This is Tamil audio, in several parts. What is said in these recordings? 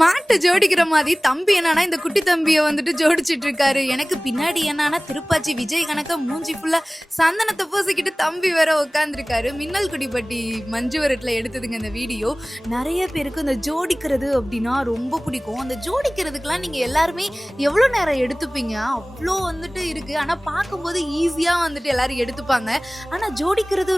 மாட்டை ஜோடிக்கிற மாதிரி தம்பி என்னன்னா இந்த குட்டி தம்பியை வந்துட்டு ஜோடிச்சிட்டு இருக்காரு எனக்கு பின்னாடி என்னன்னா திருப்பாச்சி விஜய் கணக்க மூஞ்சி ஃபுல்லா சந்தனத்தை பூசிக்கிட்டு தம்பி வேற உட்காந்துருக்காரு மின்னல் குடிப்பட்டி மஞ்சுவரத்துல எடுத்ததுங்க இந்த வீடியோ. நிறைய பேருக்கு இந்த ஜோடிக்கிறது அப்படின்னா ரொம்ப பிடிக்கும். அந்த ஜோடிக்கிறதுக்கெல்லாம் நீங்க எல்லாருமே எவ்வளோ நேரம் எடுத்துப்பீங்க? அவ்வளோ வந்துட்டு இருக்கு. ஆனா பார்க்கும்போது ஈஸியா வந்துட்டு எல்லாரும் எடுத்துப்பாங்க. ஆனா ஜோடிக்கிறது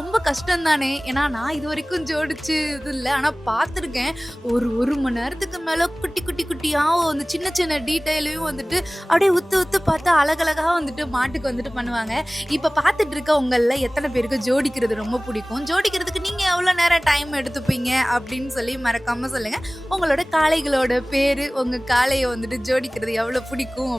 ரொம்ப கஷ்டம் தானே ஏன்னா நான் இது வரைக்கும் ஜோடிச்சு இது இல்லை. ஆனா பார்த்துருக்கேன். ஒரு ஒரு மணி நேரத்துக்கு மேல குட்டி குட்டி குட்டியா வந்து சின்ன சின்ன டீட்டெயிலையும் வந்துட்டு அப்படியே உத்து உத்து பார்த்தா அழகழகாக வந்துட்டு மாட்டுக்கு வந்துட்டு பண்ணுவாங்க. இப்போ பார்த்துட்டு இருக்க உங்களில் எத்தனை பேருக்கு ஜோடிக்கிறது ரொம்ப பிடிக்கும்? ஜோடிக்கிறதுக்கு நீங்கள் எவ்வளோ நேரம் டைம் எடுத்துப்பீங்க? அப்படின்னு சொல்லி மறக்காமல் சொல்லுங்கள் உங்களோட காளைகளோட பேர் உங்கள் காளையை வந்துட்டு ஜோடிக்கிறது எவ்வளோ பிடிக்கும்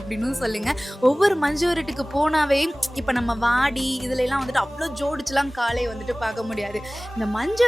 அப்படின்னு சொல்லுங்கள் ஒவ்வொரு மஞ்சூரட்டுக்கு போனாவே இப்போ நம்ம வாடி இதுலலாம் வந்துட்டு அவ்வளோ ஜோடிச்சுலாம் காளையை வந்துட்டு பார்க்க முடியாது. இந்த மஞ்சு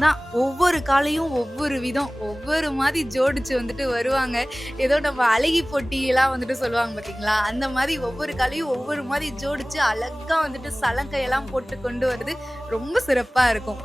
தான் ஒவ்வொரு காலையும் ஒவ்வொரு விதம் ஒவ்வொரு மாதிரி ஜோடிச்சு வந்துட்டு வருவாங்க. ஏதோ நம்ம அழகி போட்டியெல்லாம் வந்துட்டு சொல்லுவாங்க பார்த்தீங்களா அந்த மாதிரி ஒவ்வொரு கலையும் ஒவ்வொரு மாதிரி ஜோடிச்சு அழகா வந்துட்டு சலங்கையெல்லாம் போட்டு கொண்டு வருது ரொம்ப சிறப்பாக இருக்கும்.